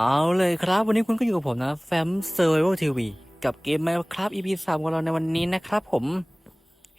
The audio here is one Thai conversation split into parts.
เอาเลยครับวันนี้คุณก็อยู่กับผมนะแฟมเซอร์ไวโ l ทีวีกับเกม Minecraft EP สามของเราในวันนี้นะครับผม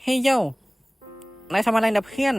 เฮ้ยโย่นายทำอะไรนะเพื่อน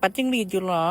ปัดจิ้งหรีดอยู่เหรอ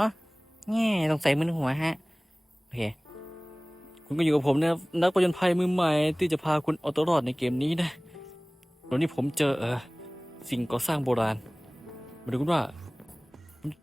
แง่สงสัยมึนหัวฮะ โอเค คุณก็อยู่กับผมนะนักประจนภัยมือใหม่ ที่จะพาคุณเอาตัวรอดในเกมนี้นะวันนี้ผมเจอเออสิ่งก่อสร้างโบราณ มาดูกันว่า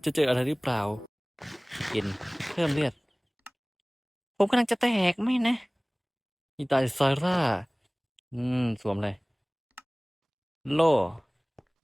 จะเจออะไรหรือเปล่าเอ็นเพิ่มเลือด ผมกำลังจะแตกไม่นะอีตาซอยร่า อืม สวมเลย โล่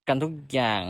กันทุกอย่าง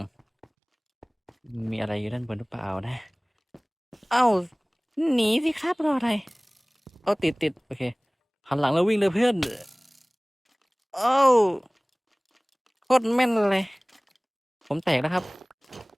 มีอะไรอยู่ด้านบนหรือเปล่านะ เอ้า หนีสิครับรออะไร เอาติดติดโอเค หันหลังแล้ววิ่งเลยเพื่อน เอ้าโคตรแม่นเลย ผมแตกแล้วครับ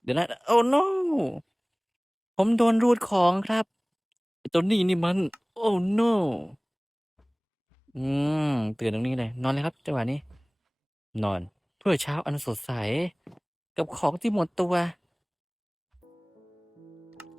เดี๋ยวนะ โอ้ no ผมโดนรูดของครับ ไอ้ตัวนี้นี่มัน โอ้ no อืมตื่นตรงนี้เลย นอนเลยครับจังหวะนี้ นอน เพื่อเช้าอันสดใส กับของที่หมดตัว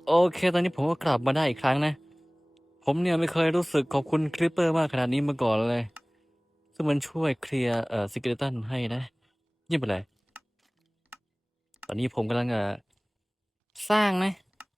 โอเค ตอนนี้ผมก็กลับมาได้อีกครั้งนะ ผมเนี่ยไม่เคยรู้สึกขอบคุณคริปเปอร์มากขนาดนี้มาก่อนเลย ซึ่งมันช่วยเคลียร์เอ่อสกเลตันให้นะเยี่ยมไปเลย ตอนนี้ผมกำลังเอ่อสร้างนะ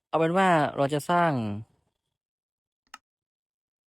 เอาเป็นว่าเราจะสร้าง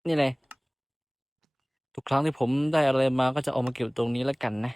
นี่เลย ทุกครั้งที่ผมได้อะไรมาก็จะเอามาเก็บตรงนี้แล้วกันนะ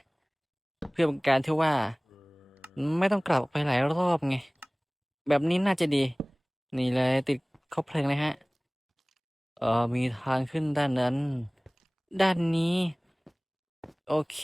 เพื่อเป็นการที่ว่า ไม่ต้องกลับไปหลายรอบไง แบบนี้น่าจะดี นี่เลยติดเข้าเพลงเลยฮะ เออมีทางขึ้นด้านนั้น ด้านนี้ โอเค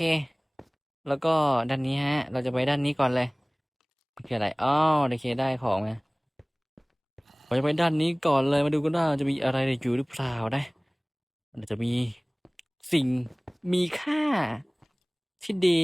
แล้วก็ด้านนี้ฮะ เราจะไปด้านนี้ก่อนเลยคืออะไรอ๋อโอเคได้ของมาเราจะไปด้านนี้ก่อนเลยมาดูกันว่าจะมีอะไรอยู่หรือเปล่านะ มันจะมีสิ่งมีค่าที่ดี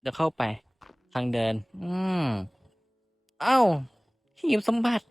เดี๋ยวเข้าไปทางเดิน อืม เอ้าหีบสมบัติ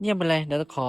เยี่ยมไปเลย เดี๋ยวจะขอ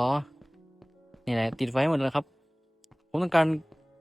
นี่แหละ ติดไว้หมดเลยครับ ผมต้องการ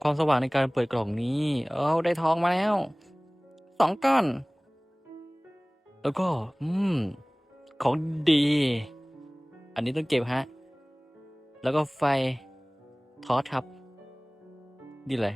ความสว่างในการเปิดกล่องนี้ เอาได้ทองมาแล้ว สองก้อน แล้วก็ อืม ของดี อันนี้ต้องเก็บฮะ แล้วก็ไฟ ทอสครับ ดีเลย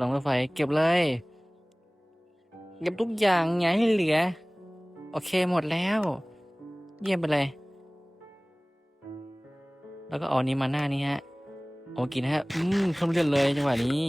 ลองรถไฟเก็บเลย เก็บทุกอย่างอย่าให้เหลือ โอเคหมดแล้ว เยี่ยมไปเลย แล้วก็เอาอันนี้มาหน้านี้ฮะเอามากินฮะ อืมเพิ่มเลือดเลยจังหวะนี้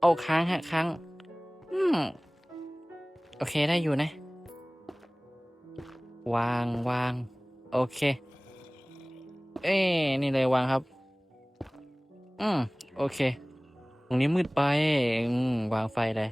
เอาค้างฮะค้าง อืม โอเคได้อยู่นะ วางวาง โอเค เอ้นี่เลยวางครับ อืมโอเค ตรงนี้มืดไป อืมวางไฟเลย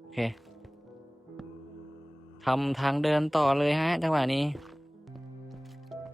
โอเคทำทางเดินต่อเลยฮะ จังหวะนี้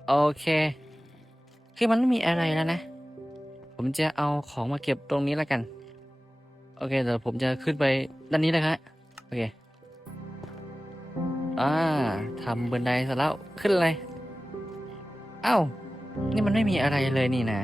โอเค คือมันไม่มีอะไรแล้วนะ ผมจะเอาของมาเก็บตรงนี้แล้วกัน โอเคเดี๋ยวผมจะขึ้นไปด้านนี้เลยครับโอเค อ่าทำบันไดเสร็จแล้วขึ้นเลย เอ้า นี่มันไม่มีอะไรเลยนี่นะ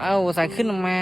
เอ้าสายขึ้นมา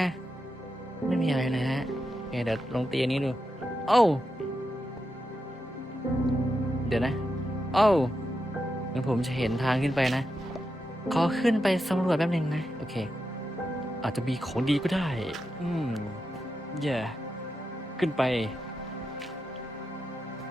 ไม่มีอะไรเลยฮะเเดี๋ยวลองตีอันนี้ดู เอ้า เดี๋ยวนะ เอ้างั้นผมจะเห็นทางขึ้นไปนะ ขอขึ้นไปสำรวจแป๊บหนึงนะ โอเค อาจจะมีของดีก็ได้ อืมเย่ขึ้นไป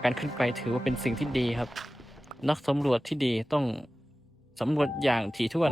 การขึ้นไปถือว่าเป็นสิ่งที่ดีครับ นักสำรวจที่ดีต้อง สำรวจอย่างถี่ถ้วน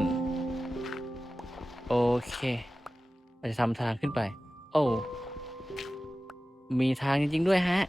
โอเคเราจะทำทางขึ้นไป โอ้มีทางจริง ๆ ด้วยฮะ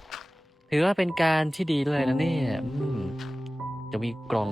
ถือว่าเป็นการที่ดีด้วยนะเนี่ยจะมีกล่อง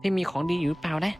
ที่มีของดีอยู่หรือเปล่านะ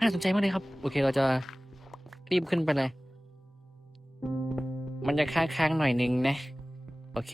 น่าสนใจมากเลยครับ โอเคเราจะรีบขึ้นไปเลย มันจะค้างๆหน่อยนึงนะ โอเค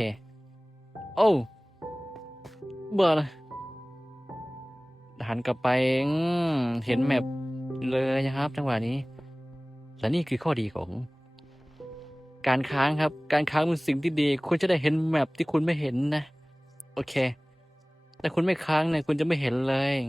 โอ้ เบื่อเลย หันกลับไปเห็นแมปเลยนะครับ จังหวะนี้และนี่คือข้อดีของ การค้างครับ การค้างเป็นสิ่งที่ดีคุณจะได้เห็นแมปที่คุณไม่เห็นนะ โอเค แต่คุณไม่ค้างเนี่ยคุณจะไม่เห็นเลยอ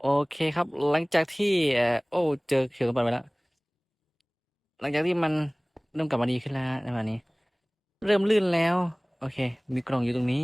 โอเคครับ หลังจากที่โอ้เจอเขียวไปไปแล้ว หลังจากที่มันเริ่มกลับมาดีขึ้นแล้วในวันนี้ เริ่มลื่นแล้ว โอเค มีกล่องอยู่ตรงนี้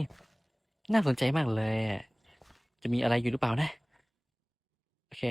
น่าสนใจมากเลยอะ จะมีอะไรอยู่หรือเปล่านะ โอเค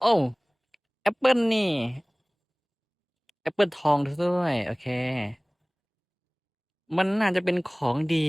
โอแอปเปิลนี่แอปเปิลทองด้วย โอเค มันน่าจะเป็นของดี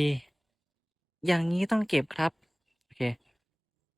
อย่างนี้ต้องเก็บครับ โอเค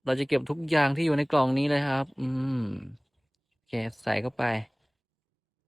เราจะเก็บทุกอย่างที่อยู่ในกล่องนี้เลยครับ อืม โอเค ใส่เข้าไป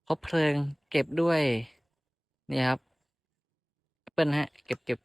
คบเพลิงเก็บด้วย นี่ครับแอปเปิลฮะ เก็บเก็บ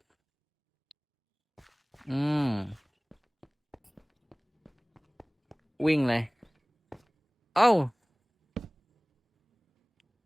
อืม วิ่งเลย เอ้า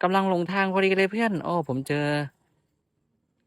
กำลังหลงทางพอดีเลยเพื่อน โอ้ ผมเจอ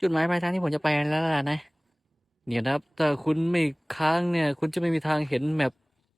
จุดหมายปลายทางที่ผมจะไปแล้วล่ะนะเดี๋ยนะครับถ้าคุณไม่ค้างเนี่ย คุณจะไม่มีทางเห็นแมป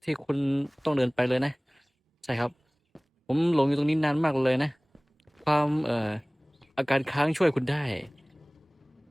ที่คุณต้องเดินไปเลยนะ ใช่ครับ ผมหลงอยู่ตรงนี้นานมากเลยนะ ความเอ่ออาการค้างช่วยคุณได้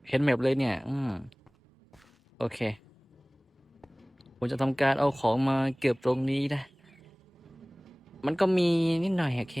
เห็นแมปเลยเนี่ย อืม โอเค ผมจะทำการเอาของมาเก็บตรงนี้นะ มันก็มีนิดหน่อยโอเค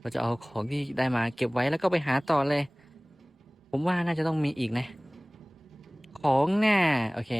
เราจะเอาของที่ได้มาเก็บไว้แล้วก็ไปหาต่อเลย ผมว่าน่าจะต้องมีอีกนะ ของน่โอเค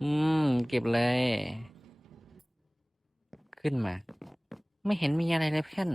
อืม เก็บเลย ขึ้นมา ไม่เห็นมีอะไรเลยเพื่อน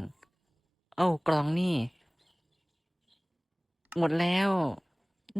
เอ้ากล่องนี่ หมดแล้ว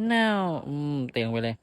เน่าอืม เตียงไปเลย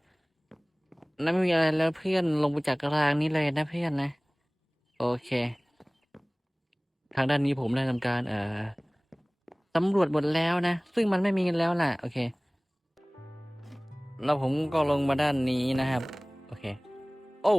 นั่นไม่มีอะไรแล้วเพื่อนลงไปจากรางนี้เลยนะเพื่อนนะ โอเค ทางด้านนี้ผมได้ทำการ เอ่อสำรวจหมดแล้วนะ ซึ่งมันไม่มีแล้วล่ะ โอเค แล้วผมก็ลงมาด้านนี้นะครับ โอเค โอ้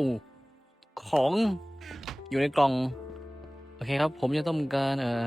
ของอยู่ในกล่อง โอเคครับ ผมจะต้องการเอ่อ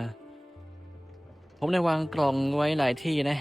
ผมได้วางกล่องไว้หลายที่นะ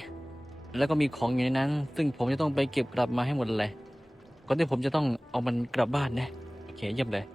แล้วก็มีของอยู่ในนั้น ซึ่งผมจะต้องไปเก็บกลับมาให้หมดเลย ก่อนที่ผมจะต้องเอามันกลับบ้านนะโอเคเยี่ยมเลย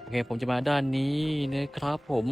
โอเคผมจะมาด้านนี้นะครับผม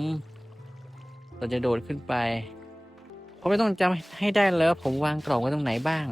เราจะโดดขึ้นไปผมไม่ต้องจำให้ได้เลยว่าผมวางกล่องไว้ตรงไหนบ้าง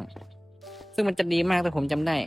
ซึ่งมันจะดีมากถ้าผมจำได้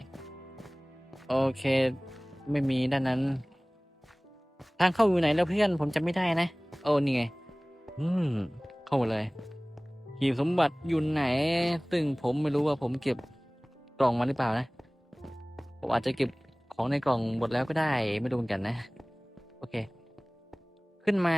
โอเค ไม่มีด้านนั้น ทางเข้าอยู่ไหนแล้วเพื่อนผมจำไม่ได้นะโอ้นี่ไง อืม เข้ามาเลยหีบสมบัติอยู่ไหนซึ่งผมไม่รู้ว่าผมเก็บกล่องมาหรือเปล่านะ ผมอาจจะเก็บของในกล่องหมดแล้วก็ได้ไม่รู้เหมือนกันนะ โอเค ขึ้นมา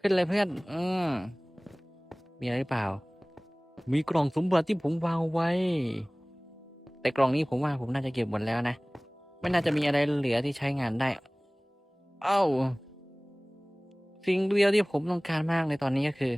ขึ้นเลยเพื่อน อืมมีอะไรหรือเปล่า มีกล่องสมบัติที่ผมวางไว้ แต่กล่องนี้ผมว่าผมน่าจะเก็บหมดแล้วนะไม่น่าจะมีอะไรเหลือที่ใช้งานได้ เอ้า สิ่งเดียวที่ผมต้องการมากในตอนนี้ก็คือ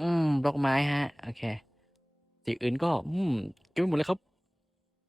อืมบล็อกไม้ฮะ โอเค สิ่งอื่นก็ อืมเก็บหมดเลยครับ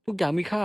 ทุกอย่างมีค่า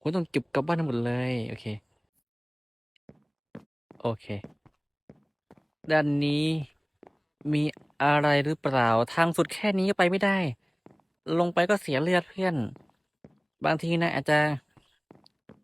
ผมต้องเก็บกลับบ้านทั้งหมดเลย โอเค โอเค ด้านนี้มีอะไรหรือเปล่า ทางสุดแค่นี้ก็ไปไม่ได้ ลงไปก็เสียเลือดเพื่อน บางทีนะอาจจะ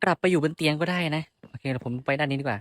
กลับไปอยู่บนเตียงก็ได้นะ โอเคเราผมไปด้านนี้ดีกว่า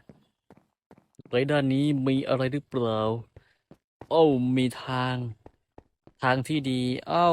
ไปด้านนี้มีอะไรหรือเปล่า โอ้ มีทาง ทางที่ดี เอ้า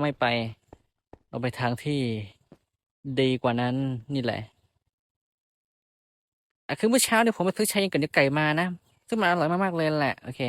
ไม่ไป เอาไปทางที่ดีกว่านั้นนี่แหละอะคือเมื่อเช้าเนี่ยผมไปซื้อชาเย็นกับเนื้อไก่มานะ ซึ่งมันอร่อยมากๆเลยแหละ โอเค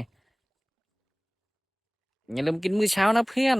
อย่าลืมกินมื้อเช้านะเพื่อน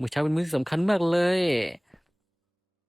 มื้อเช้าเป็นมื้อสำคัญมากเลย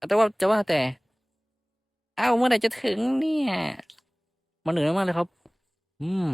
แต่ว่าจะว่าแต่ เอ้าเมื่อไหร่จะถึงเนี่ย มันเหนื่อยมากเลยครับ อืม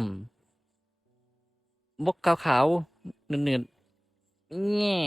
บกขาวๆเนืดๆแง่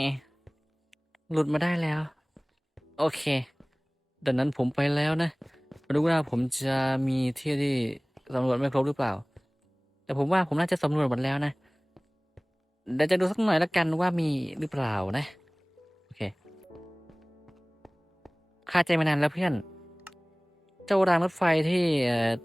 หลุดมาได้แล้ว โอเคดังนั้นผมไปแล้วนะไม่รู้ว่าผมจะมีที่ที่สำรวจไม่ครบหรือเปล่า แต่ผมว่าผมน่าจะสำรวจหมดแล้วนะเดี๋ยวจะดูสักหน่อยละกันว่ามีหรือเปล่านะ โอเคคาใจมานานแล้วเพื่อน เจ้ารางรถไฟที่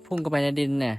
พุ่งเข้าไปในดินเนี่ย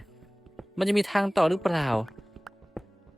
มันจะมีทางต่อหรือเปล่า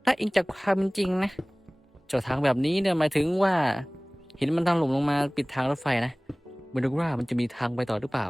ถ้าอิงจากความจริงนะเจ้าทางแบบนี้เนี่ยหมายถึงว่า เห็นมันทางหลุมลงมาปิดทางรถไฟนะไม่รู้ว่ามันจะมีทางไปต่อหรือเปล่า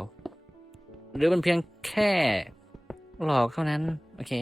หรือมันเพียงแค่หลอกเท่านั้น โอเค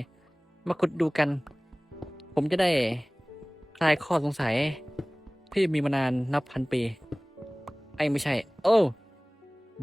มาขุดดูกัน ผมจะได้คลายข้อสงสัย ที่มีมานานนับพันปี ไอ้ไม่ใช่ โอ้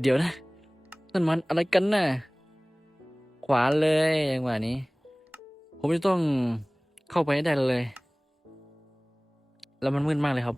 เดี๋ยวนะนั่นมันอะไรกันน่ะ ขวาเลยอย่างว่านี้ ผมจะต้องเข้าไปให้ได้เลย แล้วมันมืดมากเลยครับ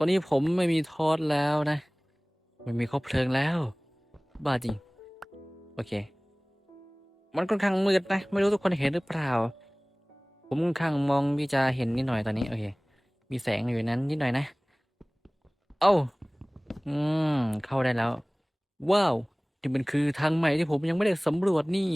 ตอนนี้ผมไม่มีทอดแล้วนะ ไม่มีคบเพลิงแล้ว บ้าจริง โอเค มันค่อนข้างมืดนะ ไม่รู้ทุกคนเห็นหรือเปล่า ผมค่อนข้างมองที่จะเห็นนิดหน่อยตอนนี้ โอเค มีแสงอยู่นนั้นนิดหน่อยนะ เอ้า อืม เข้าได้แล้ว ว้าวนี่มันคือทางใหม่ที่ผมยังไม่ได้สำรวจนี่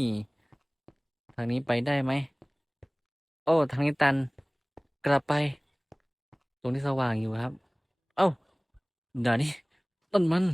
ทางนี้ไปได้ไหม โอ้ ทางนี้ตัน กลับไป ตรงที่สว่างอยู่ครับ เอ้าเดี๋ยนี้ต้นมัน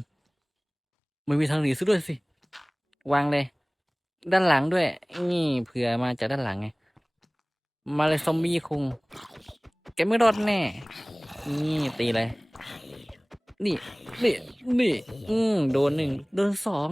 ไม่มีทางหนีซะด้วยสิ วางเลย ด้านหลังด้วย นี่เผื่อมาจากด้านหลังไง มาเลยซอมบี้คุงแกไม่รอดแน่ นี่ตีเลย นี่ นี่ นี่ อืมโดนหนึ่ง โดนสอง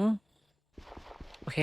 โอเค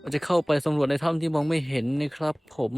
เราจะเข้าไปสำรวจในถ้ำที่มองไม่เห็นนะครับ ผม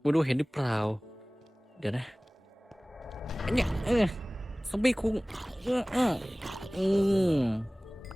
ไม่รู้เห็นหรือเปล่า เดี๋ยวนะ เนี่ยเออซอมบี้คุงอืมอืมอืม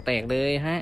แตกเลยฮะ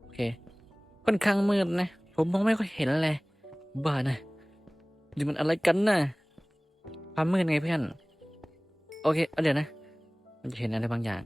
โอเค ค่อนข้างมืดนะ ผมมองไม่ค่อยเห็นเลยบ้านะนี่มันอะไรกันนะความมืดไงเพื่อน โอเคเอาเดี๋ยวนะ มันจะเห็นอะไรบางอย่าง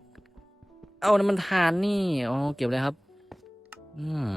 เอานะมันทานนี่ อ๋อ เก็บเลยครับ อืม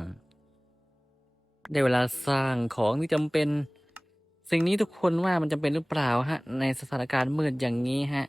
ได้เวลาสร้างของที่จำเป็น สิ่งนี้ทุกคนว่ามันจำเป็นหรือเปล่าฮะ ในสถานการณ์มืดอย่างนี้ฮะ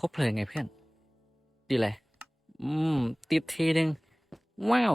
คบเพลิงไงเพื่อน ดีเลยอืม ติดทีหนึ่งว้าว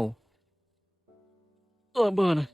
เออเบอร์นะ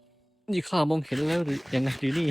นี่ข้ามองเห็นแล้วหรือยังไงดีนี่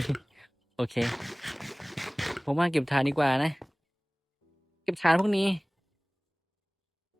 โอเค ผมว่าเก็บฐานดีกว่านะ เก็บฐานพวกนี้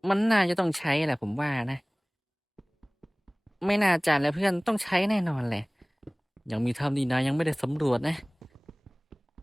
มันน่าจะต้องใช้แหละผมว่านะ ไม่น่าจานแล้วเพื่อนต้องใช้แน่นอนแหละ ยังมีถ้ำดีนะยังไม่ได้สำรวจนะ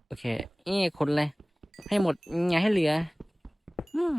โอเค เอ้คนเลย ให้หมดอย่าให้เหลือ อืม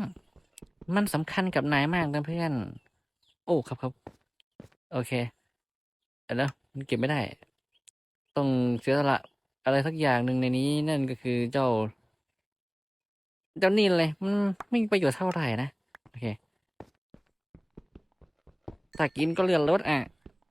มันสำคัญกับนายมากนะเพื่อน โอ้ครับครับ โอเคเดี๋ยวมันเก็บไม่ได้ ต้องเสียสละอะไรสักอย่างหนึ่งในนี้นั่นก็คือเจ้า เจ้านี่เลยมันไม่มีประโยชน์เท่าไหร่นะ โอเคถ้ากินก็เลื่อนรถอะ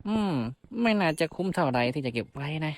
อืม ไม่น่าจะคุ้มเท่าไรที่จะเก็บไว้นะ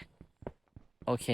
โอเค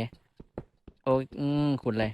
โอ้อืมขุดเลย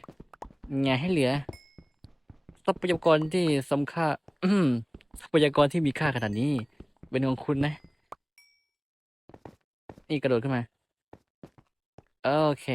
อย่ให้เหลือทรัพยากรที่สำคัญอืมทรัพยากรที่มีค่าขนาดนี้ เป็นของคุณนะ นี่กระโดดขึ้นมา โอเค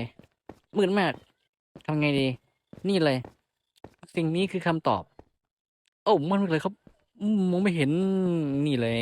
มืดมากทำไงดี นี่เลย สิ่งนี้คือคำตอบ โอ้มันเลยครับมองไม่เห็นนี่เลย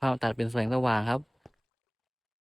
ภาพตัดเป็นแสงสว่างครับ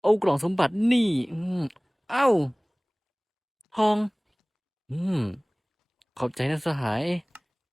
โอ้กล่องสมบัตินี่ อืมเอ้า ทอง อืม ขอบใจนะสหาย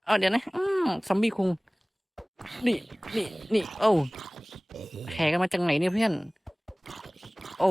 เอาเดี๋ยวนะ อืมซอมบี้คุง นี่ นี่ นี่โอ้าแห่กันมาจากไหนเนี่ยเพื่อน โอ้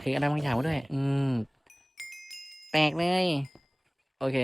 ถืออะไรบางอย่างมาด้วย อืม แตกเลย โอเค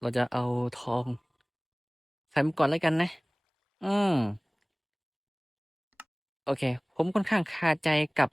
เราจะเอาทองใส่มาก่อนแล้วกันนะ อืม โอเค ผมค่อนข้างคาใจกับ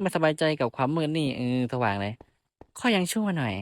ไม่สบายใจกับความมืดนี่เออสว่างเลยข้อยังชั่วหน่อย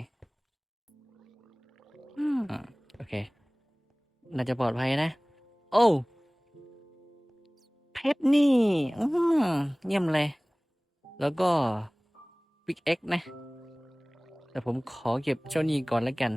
อืม โอเค น่าจะปลอดภัยนะ โอ้เพชรนี่ อืมเยี่ยมเลย แล้วก็ปิกเอ็กนะ แต่ผมขอเก็บเจ้านี่ก่อนแล้วกัน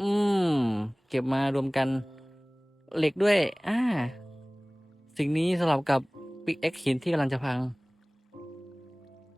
อืม เก็บมารวมกัน เหล็กด้วย อ่า สิ่งนี้สลับกับปิกเอ็กหินที่กำลังจะพัง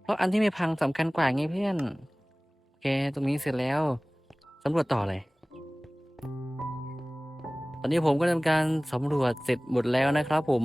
เพราะอันที่ไม่พังสำคัญกว่าไงเพื่อนโอเคตรงนี้เสร็จแล้วสำรวจต่อเลย ตอนนี้ผมก็ทำการสำรวจเสร็จหมดแล้วนะครับผม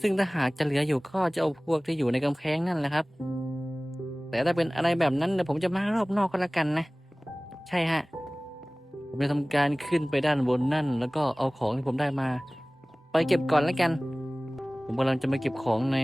ซึ่งถ้าหากจะเหลืออยู่ก็จะเอาพวกที่อยู่ในกำแพงนั่นแหละครับ แต่ถ้าเป็นอะไรแบบนั้นเดี๋ยวผมจะมารอบนอกก็แล้วกันนะ ใช่ฮะ ผมจะทำการขึ้นไปด้านบนนั่น แล้วก็เอาของที่ผมได้มา ไปเก็บก่อนแล้วกัน ผมกำลังจะมาเก็บของใน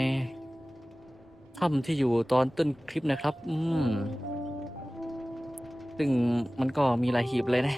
ถ้ำที่อยู่ตอนต้นคลิปนะครับ อืมซึ่งมันก็มีหลายหีบเลยนะ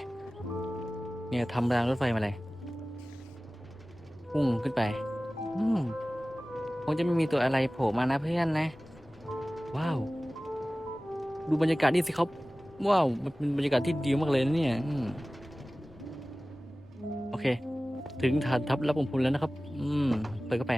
เนี่ยทำรางรถไฟมาเลยพุ่งขึ้นไป อืมคงจะไม่มีตัวอะไรโผล่มานะเพื่อนนะ ว้าว ดูบรรยากาศนี่สิครับ ว้าวมันเป็นบรรยากาศที่ดีมากเลยนะเนี่ยอืมโอเค ถึงฐานทัพรับของพลแล้วนะครับ อืม เปิดเข้าไป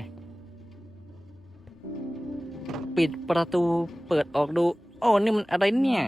ปิดประตูเปิดออกดู โอ้นี่มันอะไรเนี่ย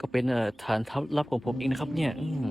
ก็เป็นเอ่อฐานทัพลับของผมเองนะครับ เนี่ย อืม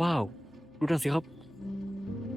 ว้าวดูนั่นสิครับ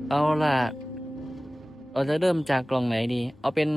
เอาล่ะ เราจะเริ่มจากกล่องไหนดี เอาเป็น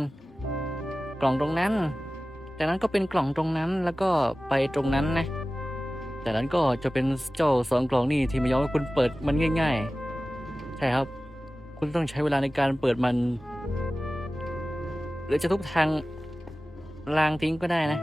กล่องตรงนั้น จากนั้นก็เป็นกล่องตรงนั้นแล้วก็ไปตรงนั้นนะจากนั้นก็จะเป็นเจ้าสองกล่องนี่ที่ไม่ยอมให้คุณเปิดมันง่าย ๆ ใช่ครับ คุณต้องใช้เวลาในการเปิดมันหรือจะทุบทางรางทิ้งก็ได้นะ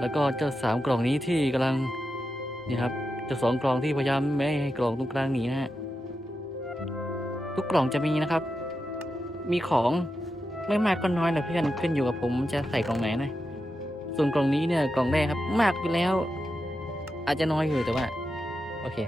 แล้วก็เจ้าสามกล่องนี้ที่กำลังนี่ครับเจ้าสองกล่องที่พยายามไม่ให้กล่องตรงกลางหนีนะฮะทุกกล่องจะมีนะครับ มีของ ไม่มากก็น้อยแหละเพื่อนขึ้นอยู่กับผมจะใส่กล่องไหนนะส่วนกล่องนี้เนี่ยกล่องแรกครับ มากอยู่แล้ว อาจจะน้อยอยู่แต่ว่า โอเค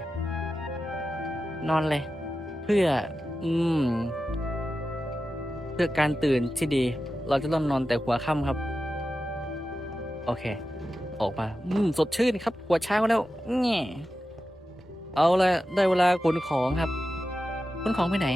นอนเลย เพื่อ อืม เพื่อการตื่นที่ดี เราจะต้องนอนแต่หัวค่ำครับ โอเค ออกมา อืม สดชื่นครับ หัวเช้าแล้วแง่เอาละได้เวลาขนของครับขนของไปไหน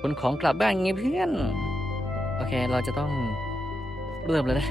ขนของกลับบ้านไงเพื่อน โอเค เราจะต้องเริ่มแล้วนะ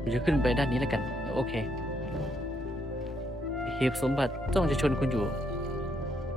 เราจะขึ้นไปด้านนี้แล้วกัน โอเคหีบสมบัติต้องจะชนคุณอยู่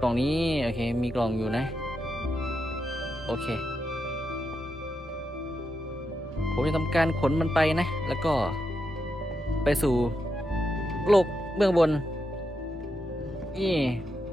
กล่องนี้ โอเค มีกล่องอยู่นะ โอเค ผมจะทำการขนมันไปนะ แล้วก็ ไปสู่โลกเบื้องบน นี่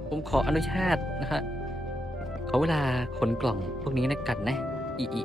ผมขออนุญาตนะฮะขอเวลาขนกล่องพวกนี้นะกันนะ อีอี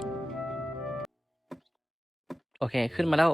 โอเคขึ้นมาแล้ว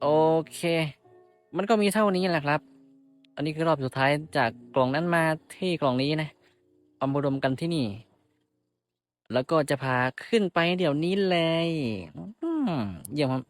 โอเค มันก็มีเท่านี้แหละครับ อันนี้คือรอบสุดท้ายจากกล่องนั้นมาที่กล่องนี้นะเอามารวมกันที่นี่ แล้วก็จะพาขึ้นไปเดี๋ยวนี้เลยเยี่ยมครับ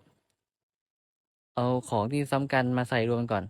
เอาของที่ซ้ำกันมาใส่รวมกันก่อน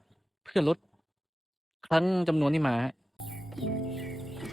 เพื่อลดครั้งจำนวนที่มา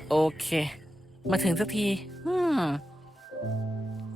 โอเค มาถึงสักที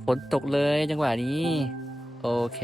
ฝนตกเลยจังหวะนี้ โอเค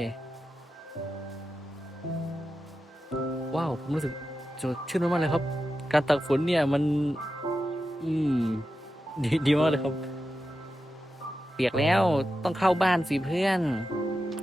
ว้าว ผมรู้สึกสดชื่นมากๆเลยครับ การตักฝนเนี่ยมัน อืม ดีดีมากเลยครับ เปียกแล้วต้องเข้าบ้านสิเพื่อน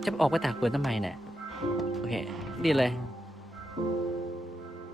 จะออกไปตากฝนทำไมเนี่ยโอเคดีเลย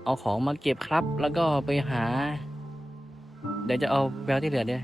เอาของมาเก็บครับ แล้วก็ไปหา เดี๋ยวจะเอาแววที่เหลือเนี่ย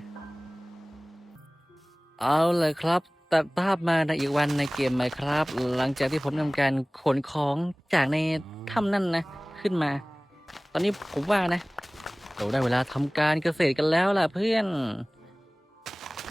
เอาเลยครับ ตัดภาพมาในอีกวันในเกมไหมครับ หลังจากที่ผมทำการขนของจากในถ้ำนั่นนะ ขึ้นมา ตอนนี้ผมว่านะ เราได้เวลาทำการเกษตรกันแล้วล่ะเพื่อน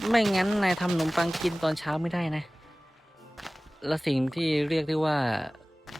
ไม่งั้นนายทำขนมปังกินตอนเช้าไม่ได้นะ และสิ่งที่เรียกได้ว่า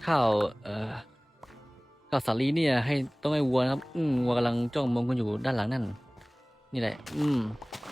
ข้าวเอ่อข้าวสาลีเนี่ย ให้ต้องให้วัวนะครับ อืมวัวกำลังจ้องมองกันอยู่ด้านหลังนั่น นี่แหละ อืม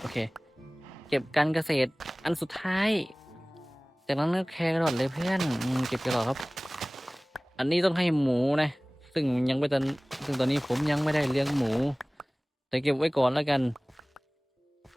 โอเค เก็บการเกษตรอันสุดท้าย จากนั้นก็แครอทเลยเพื่อนเก็บแครอทครับ อันนี้ต้องให้หมูนะ ซึ่งยังไม่ตอนซึ่งตอนนี้ผมยังไม่ได้เลี้ยงหมู แต่เก็บไว้ก่อนแล้วกัน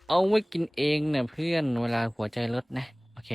เอาไว้กินเองเนี่ยเพื่อนเวลาหัวใจลดนะโอเค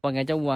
ว่าไงเจ้าวัว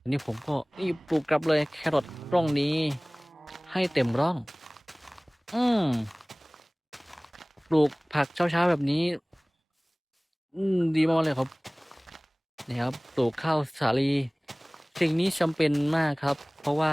อันนี้ผมก็นี่ปลูกกลับเลยแครอทร่องนี้ ให้เต็มร่อง อืมปลูกผักเช้าๆแบบนี้ อืมดีมากเลยครับนี่ครับปลูกข้าวสาลี สิ่งนี้จำเป็นมากครับ เพราะว่า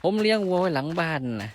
ผมเลี้ยงวัวไว้หลังบ้านนะ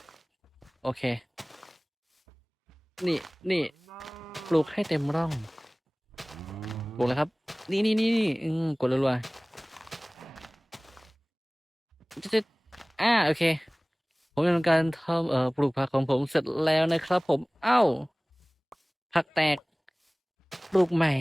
โอเค นี่นี่ปลูกให้เต็มร่องปลูกแล้วครับ นี่นี่นี่นี่อืมกดรัวๆจะจะอ่าโอเค ผมทำการทำเอ่อปลูกผักของผมเสร็จแล้วนะครับ ผมเอ้าผักแตก ลูกใหม่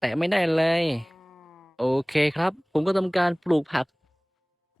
แต่ไม่ได้เลย โอเคครับ ผมก็ทำการปลูกผัก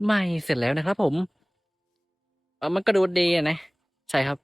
ใหม่เสร็จแล้วนะครับ ผมเออมันก็ดูดีนะ ใช่ครับ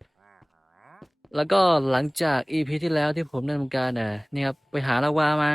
แล้วก็หลังจาก EP ที่แล้วที่ผมได้ทำการเอ่อนี่ครับไปหาลาวามา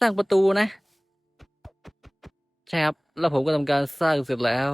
สร้างประตูนะ ใช่ครับ แล้วผมก็ทำการสร้างเสร็จแล้ว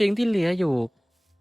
สิ่งที่เหลืออยู่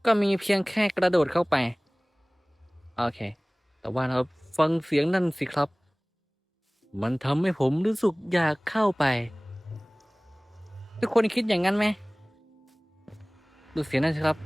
ก็มีเพียงแค่กระโดดเข้าไป โอเค แต่ว่านะครับ ฟังเสียงนั่นสิครับ มันทำให้ผมรู้สึกอยากเข้าไป ทุกคนคิดอย่างนั้นไหม ดูเสียงนั่นสิครับ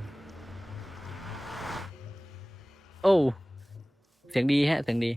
โอ้ เสียงดีฮะ เสียงดี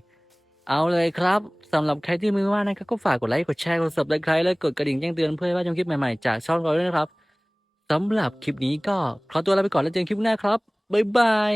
เอาเลยครับสำหรับใครที่มือว่างนะครับก็ฝากกดไลค์ กดแชร์ กด subscribe และกดกระดิ่งแจ้งเตือนเพื่อว่าชมคลิปใหม่ๆ จากช่องเราด้วยนะครับสำหรับคลิปนี้ก็ขอตัวลาไปก่อนแล้วเจอกันคลิปหน้าครับ บ๊ายบาย